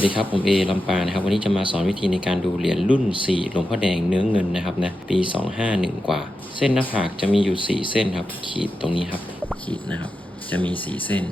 วัสดีครับ ผมเอลำปางนะครับ วันนี้จะมาสอนวิธีในการดูเหรียญรุ่น 4 หลวงพ่อแดงเนื้อเงินนะครับนะปี 251 กว่า เส้นหน้าผากจะมีอยู่ 4 เส้นครับ ขีดตรงนี้ครับ ขีดนะครับ จะมี 4 เส้น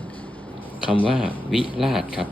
คำว่าวิราชครับ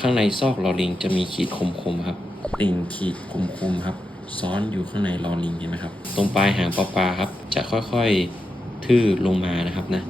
ข้างในซอกลอลิงจะมีขีดคมๆครับติ่งขีดคมๆครับ ซ้อนอยู่ข้างในลอลิงเห็นไหมครับ ตรงปลายหางปลาปลาครับ จะค่อยๆทื่อลงมานะครับนะ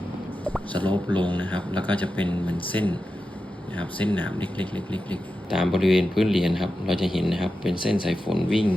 สโลปลงนะครับ แล้วก็จะเป็นเหมือนเส้นนะครับเส้นหนามเล็กๆเล็กๆ ตามบริเวณพื้นเหรียญครับ เราจะเห็นนะครับเป็นเส้นสายฝนวิ่ง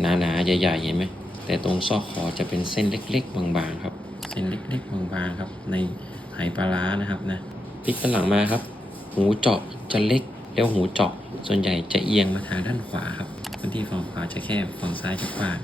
หนาๆใหญ่ๆเห็นไหมแต่ตรงซอกคอจะเป็นเส้นเล็ก ๆ บางๆครับเส้นเล็ก ๆ บางๆครับ ในไหปลาร้านะครับนะพลิกด้านหลังมาครับ หูเจาะจะเล็กแล้วหูเจาะส่วนใหญ่จะเอียงมาทางด้านขวาครับพื้นที่ฝั่งขวาจะแคบฝั่งซ้ายจะกว้าง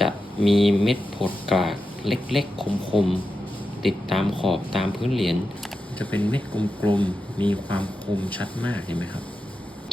จะมีเม็ดผดกลากเล็กๆคมๆติดตามขอบตามพื้นเหรียญจะเป็นเม็ดกลมๆ มีความคมชัดมากเห็นไหมครับ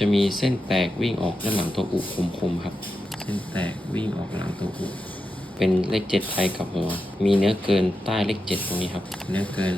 จะมีเส้นแตกวิ่งออกด้านหลังตัวอุคมๆครับ เส้นแตกวิ่งออกหลังตัวอุเป็นเลขเจ็ดไทยกับหัว มีเนื้อเกินใต้เลขเจ็ดตรงนี้ครับ เนื้อเกิน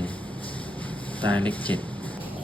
ใต้เลขเจ็ด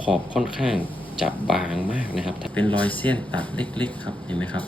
ขอบค่อนข้างจะบางมากนะครับแต่เป็นรอยเสี้ยนตัดเล็ก ๆ ครับ เห็นไหมครับ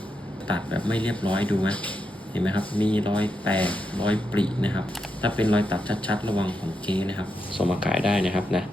ตัดแบบไม่เรียบร้อยดูไหมเห็นไหมครับ มีรอยแตกรอยปรินะครับ ถ้าเป็นรอยตัดชัด ๆ ระวังของเกนะครับ สมมาขายได้นะครับนะ